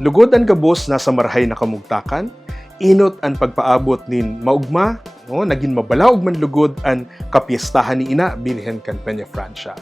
Lugod ang gabos na sa marhay na kamugtakan, inot ang pagpaabot nin maugma, no, naging mabalaog man lugod ang kapiestahan ni ina bilhen kan Peña Francia.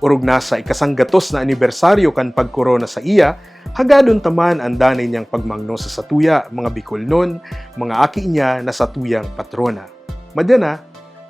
Urog na sa ikasanggatos na anibersaryo kan pagkorona sa iya, hagadon taman ang danay niyang pagmangno sa satuya, mga Bicol nun, mga aki niya na satuyang patrona. Madana,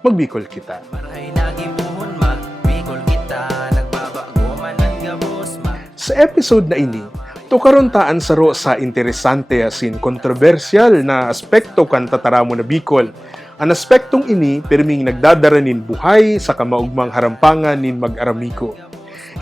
magbikol kita. Marhay nagibuhon mag Bicol kita Nagbabago man ang gabos Sa episode na ini, tukarontaan saro sa interesante asin kontrobersyal na aspekto kan tataramo na Bicol. Ang aspektong ini perming nagdadaranin buhay sa kamaugmang harampangan nin mag-aramiko.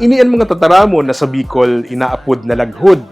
Ini ang mga tataramo na sa Bicol inaapod na laghod.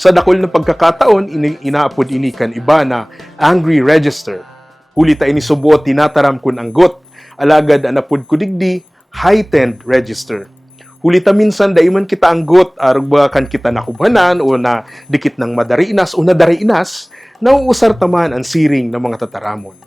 Sa dakol na pagkakataon, ini inaapod ini kan iba na angry register. Huli ta ini subuot tinataram kun anggot, alagad anapod kudigdi heightened register. Huli ta minsan da iman kita anggot arog ba kan kita nakubhanan o na dikit ng madariinas o nadariinas, nauusar taman ang siring ng mga tataramon.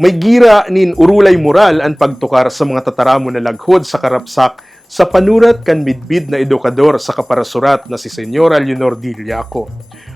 May gira nin urulay moral ang pagtukar sa mga tataramon na laghod sa karapsak sa panurat kan midbid na edukador sa kaparasurat na si Senyora Leonor Dillaco.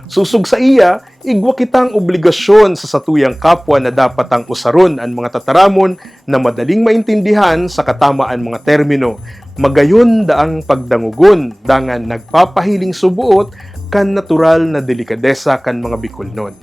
Susug sa iya, igwa kitang obligasyon sa satuyang kapwa na dapat ang usaron ang mga tataramon na madaling maintindihan sa katamaan mga termino. Magayon daang pagdangugon dangan nagpapahiling subuot kan natural na delikadesa kan mga Bicolnon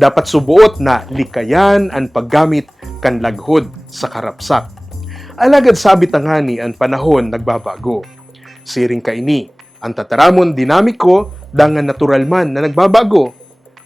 dapat subuot na likayan ang paggamit kan laghod sa karapsak. Alagad sabi tangani ang panahon nagbabago. Siring kaini, ang tataramon dinamiko dangan natural man na nagbabago.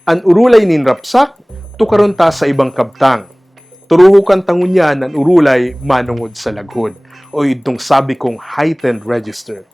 Ang urulay nin rapsak, tukaron ta sa ibang kabtang. Turuhukan tangunyan ang urulay manungod sa laghod o itong sabi kong heightened register.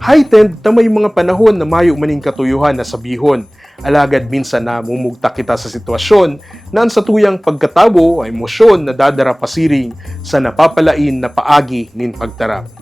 Heightened na may mga panahon na mayo maning katuyuhan na sabihon. Alagad minsan na mumugta kita sa sitwasyon na ang satuyang pagkatabo ay emosyon na dadara pasiring sa napapalain na paagi nin pagtarap.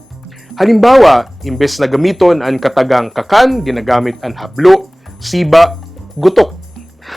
Halimbawa, imbes na gamiton ang katagang kakan, ginagamit ang hablo, siba, gutok.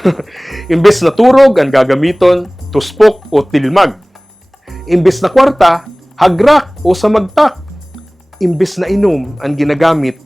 imbes na turog, ang gagamiton, tuspok o tilmag. Imbes na kwarta, hagrak o samagtak imbes na inom ang ginagamit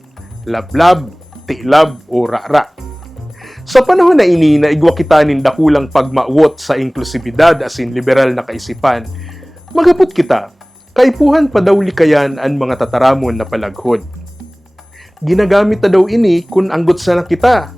lablab, tilab o rara. Sa panahon na ini na igwa kita nin dakulang pagmawot sa inklusibidad asin liberal na kaisipan, magapot kita, kaipuhan pa daw likayan ang mga tataramon na palaghod. Ginagamit na daw ini kung anggot sa na kita.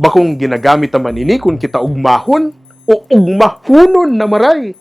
Bakong ginagamit naman ini kung kita ugmahon o ugmahunon na maray.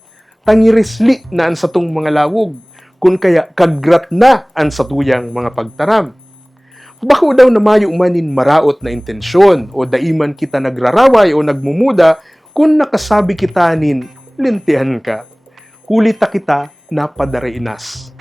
Tangirisli na ang satong mga lawog kung kaya kagrat na ang satuyang mga pagtaram. Bako daw na mayo manin maraot na intensyon o daiman kita nagraraway o nagmumuda kung nakasabi kita nin lintihan ka. Hulita kita na padarainas.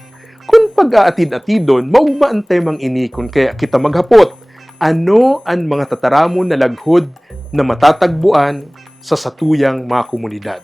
Kung pag-aatid-atidon, maugma ang temang ini kung kaya kita maghapot. Ano ang mga tataramo na laghod na matatagbuan sa satuyang mga komunidad?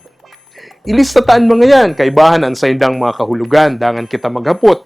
Ilistataan mga yan, kaibahan ang sa indang mga kahulugan, dangan kita maghapot.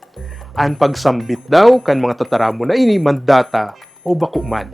Ang pagsambit daw kan mga tataramo na ini mandata o bakuman.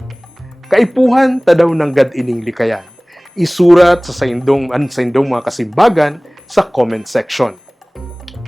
Kaipuhan ta daw ng gad ining likayan. Isurat sa saindong, an saindong mga kasimbagan sa comment section.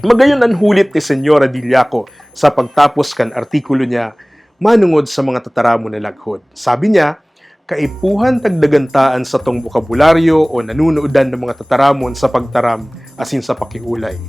Magayon ang hulit ni Senyora Dillaco sa pagtapos kan artikulo niya manungod sa mga tataramo na laghod. Sabi niya, kaipuhan tagdagantaan sa tong bokabularyo o nanunuodan ng mga tataramon sa pagtaram asin sa pakiulay.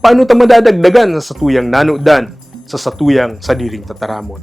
Paano ta madadagdagan sa tuyang nanudan sa satuyang sadiring tataramon?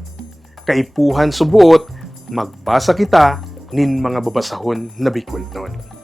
Kaipuhan subuot, magbasa kita nin mga babasahon na bikol nun.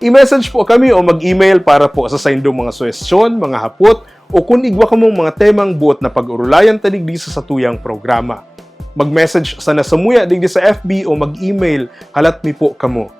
I-message po kami o mag-email para po sa saindong mga suwestyon, mga hapot, o kung igwa ka mong mga temang buot na pag-urulayan taligdi sa satuyang programa mag-message sa nasamuya digdi sa FB o mag-email halat mi po kamo.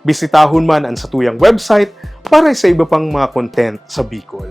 Bisitahon man ang satuyang website para sa iba pang mga content sa Bicol.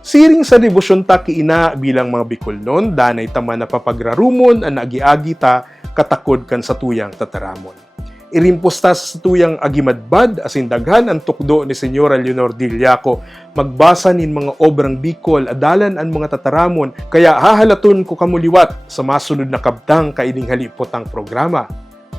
Siring sa debosyon ta kiina bilang mga Bicol noon, danay tama na papagrarumon ang agiagi ta katakod kan sa tuyang tataramon. Irimposta sa tuyang agimadbad asin daghan ang tukdo ni Senyora Leonor Dillaco magbasa nin mga obrang Bicol adalan ang mga tataramon kaya hahalaton ko kamuliwat sa masunod na kabtang kaining halipotang programa.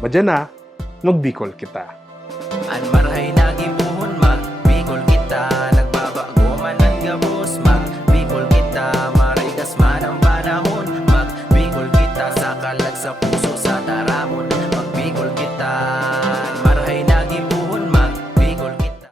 Madyan na, magbikol kita. An marhay